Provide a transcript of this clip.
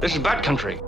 This is bad country.